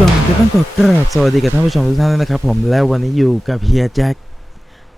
ก็ต้องขอกราบสวัสดีกับท่านผู้ชมทุกท่านนะครับผมและวันนี้อยู่กับเฮียแจ็ค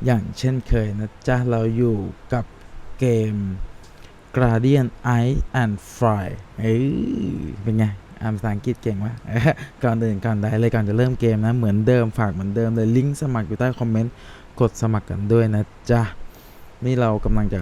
อย่างเช่นเคยนะจ๊ะ เราอยู่กับเกม Guardian Ice and Fire เอ้ยเป็นไงอ่านภาษาอังกฤษเก่งวะก่อนอื่นก่อนใดเลยก่อนจะเริ่มเกมนะ เหมือนเดิมฝากเหมือนเดิมเลยลิงก์สมัครอยู่ใต้คอมเมนต์กดสมัครกันด้วยนะจ๊ะ นี่เรากำลังจะ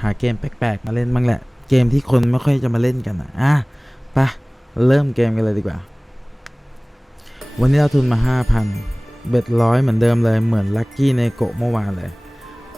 หาเกมแปลกๆ มาเล่นบ้างแหละ เกมที่คนไม่ค่อยจะมาเล่นกันอะอะไปเริ่มเกมกันเลยดีกว่า วันนี้เราทุนมา 5,000 เบ็ดร้อยเหมือนเดิมเลยเหมือนลัคกี้ในโกะเมื่อวานเลย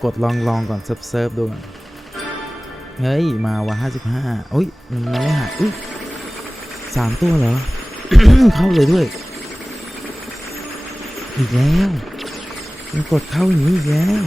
กดลองลองก่อนเซิร์ฟเซิร์ฟดูก่อนเฮ้ย มาว่ะ55 อุ้ยมันมันไม่หายอุ้ยสามตัวเหรอ เข้าเลยด้วย อีกแล้วมันกดเข้าอย่างนี้อีกแล้ว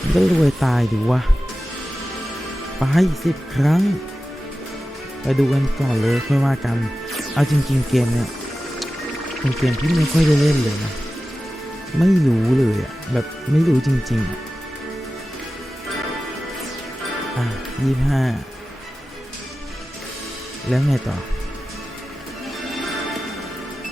มันก็รวยตายดูวะไปสิบครั้ง ไปดูกันก่อนเลยค่อยว่ากัน เอาจริง ๆ เกมเนี่ย เป็นเกมที่ไม่ค่อยได้เล่นเลยนะ ไม่รู้เลยอะแบบไม่รู้จริงๆอะอะยี่ห้าแล้วไงต่อ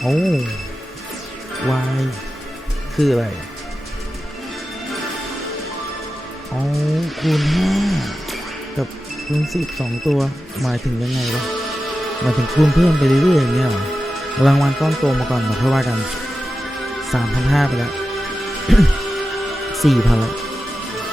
โอ้วายคืออะไรอะอ๋อคูณห้ากับคูณสิบสองตัว หมายถึงยังไงวะหมายถึงคูณเพิ่มไปเรื่อยๆอย่างเงี้ยเหรอ รางวัลก้อนโตมาก่อนมาค่อยว่ากันสามพันห้าไปแล้วสี่พันแล้ว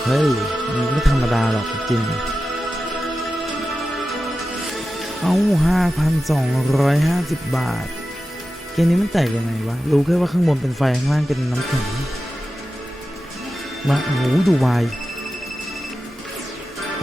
เฮ้ยมันไม่ธรรมดาหรอกจริง เอาห้าพันสองร้อยห้าสิบบาท เกมนี้มันแตกยังไงวะ รู้แค่ว่าข้างบนเป็นไฟข้างล่างเป็นน้ำแข็งมาโอ้โหดูวาย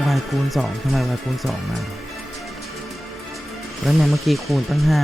วายคูณสองทำไมวายคูณสองมาแล้วไมเมื่อกี้คูณตั้งห้า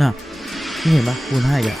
น่ะนี่เห็นปะคูณห้าอีกอะ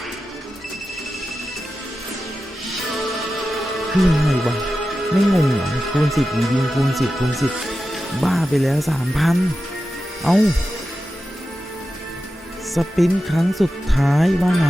คือยังไงวะไม่งงเหรอคูณสิบยิงคูณสิบคูณสิบบ้าไปแล้วสามพันเอาสปินครั้งสุดท้ายว่าไง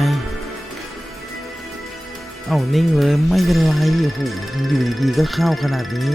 เอานิ่งเลยไม่เป็นไรโอ้โหมันอยู่ดีๆก็เข้าขนาดนี้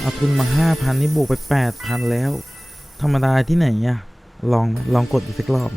เอาทุนมาห้าพันนี่บวกไปแปดพันแล้ว ธรรมดาที่ไหนอะลองลองกดอีกสักรอบ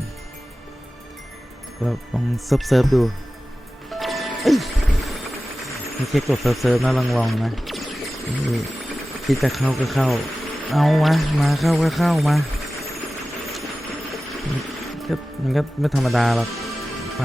เราลองเซิร์ฟเซิร์ฟดูไม่ใช่กดเซิร์ฟเซิร์ฟนะลองลองนะนี่คิดจะเข้าก็เข้า เอาวะมาเข้าก็เข้ามาก็มันก็ไม่ธรรมดาหรอกไป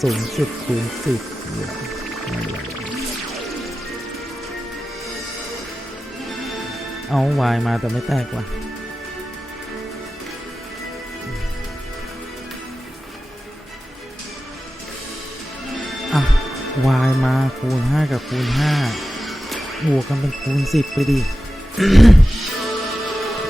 สูงสุดคูณสิบเดี๋ยวเอาวายมาแต่ไม่แตกว่ะ อะ y มาคูณ 5 กับคูณ 5 บวกกันเป็นคูณ 10 ไปดิ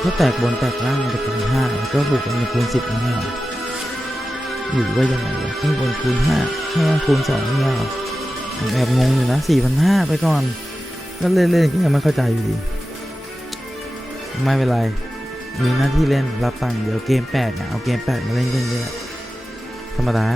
ถ้าแตกบนแตกล่างมันจะคูณ5แล้วก็บวกกันเป็นคูณ 10นี่เหรอหรือว่ายังไงข้างบนคูณ 5 ข้างล่างคูณ2นี่เหรอผมแอบงงอยู่นะ4,500 ไปก่อน ก็เล่นๆก็ยังไม่เข้าใจอยู่ดี ไม่เป็นไร มีหน้าที่เล่นรับตังค์เดี๋ยวเกมแปลกเนี่ยเอาเกมแปลกมาเล่นกันเยอะธรรมดา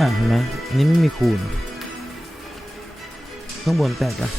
อะเห็นไหมอันนี้ไม่มีคูณ ข้างบนแตกอะ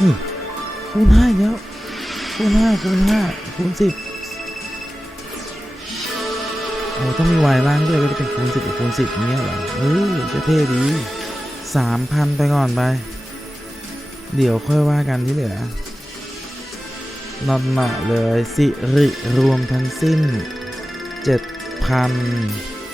นี่คูณห้าอีกแล้วคูณห้าคูณห้าคูณสิบโอ้ถ้ามีวายล่างด้วยก็จะเป็นคูณสิบกับคูณสิบอย่างเงี้ยเหรอเออจะเท่ดีสามพันไปก่อนไป เดี๋ยวค่อยว่ากันที่เหลือนอนเนาะเลยสิริรวมทั้งสิ้นเจ็ดพัน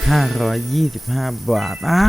525 บาท อะ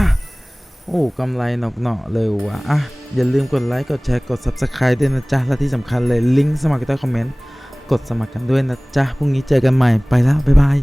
โอ้กำไรหนอกเนาะเลยว่ะ อะ อย่าลืมกดไลค์ กดแชร์ กด Subscribe ด้วยนะจ๊ะ และที่สำคัญเลย ลิงก์สมัครใต้คอมเมนต์ กดสมัครกันด้วยนะจ๊ะ พรุ่งนี้เจอกันใหม่ ไปแล้ว บ๊ายบาย